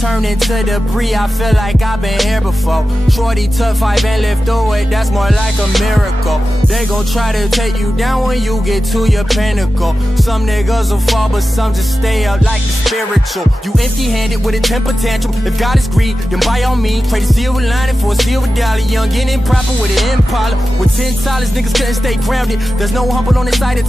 turn into debris. I feel like I've been here before. Shorty took five and lived through it, that's more like a miracle. They gon' try to take you down when you get to your pinnacle. Some niggas will fall, but some just stay up like the spiritual. You empty handed with a temper tantrum. If God is greed, then by all means, trade a silver lining for a silver dollar. Young and improper with an impala. With ten dollars, niggas couldn't stay grounded. There's no humble on this side of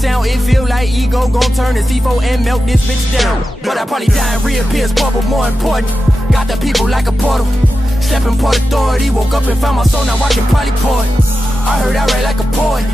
town. It feel like ego gon' turn to C4 and melt this bitch down. But I probably die and reappear as purple, more important. Got the people like a portal. Stepping port authority, woke up and found my soul, now I can probably pour it. I heard I write like a poet.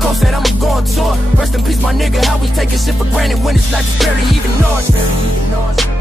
Coach said I'ma go on tour. Rest in peace, my nigga. How we taking shit for granted when it's like it's barely even ours.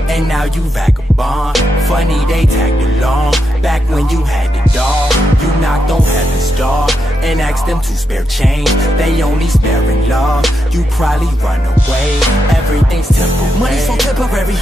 And now you vagabond. Funny they tagged along. Back when you had the dog, you knocked on heaven's door and asked them to spare change. They only sparing love. You probably run away. Everything's temporary. Money's so temporary,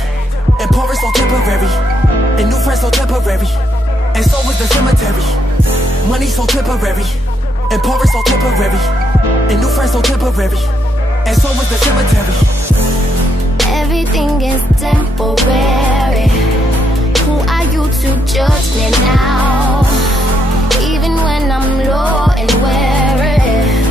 so temporary, and new friends so temporary, and so is the cemetery. Money so temporary, and poor is so temporary, and new friends so temporary, and so is the cemetery.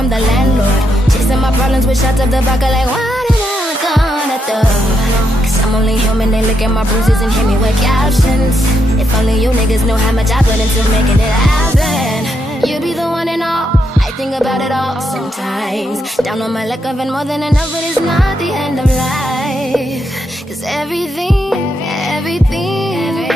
From the landlord. Chasing my problems with shots of the vodka, like, what am I gonna do? Cause I'm only human, they look at my bruises and hit me with captions. If only you niggas knew how much I put into making it happen. You be the one and all. I think about it all sometimes. Down on my luck, I've been more than enough, but it's not the end of life. Cause everything, everything,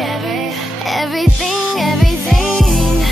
everything, everything,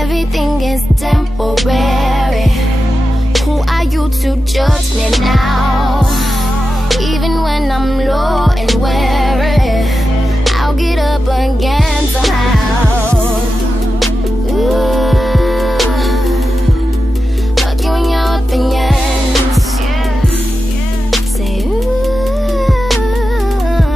everything is temporary. Judge me now?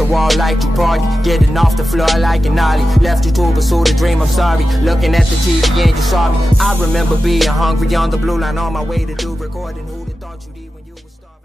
The wall like you party. Getting off the floor like an ollie. Left you to pursue the dream, I'm sorry. Looking at the TV and you saw me. I remember being hungry on the blue line On my way to do recording. Who'd have thought you'd eat when you were starving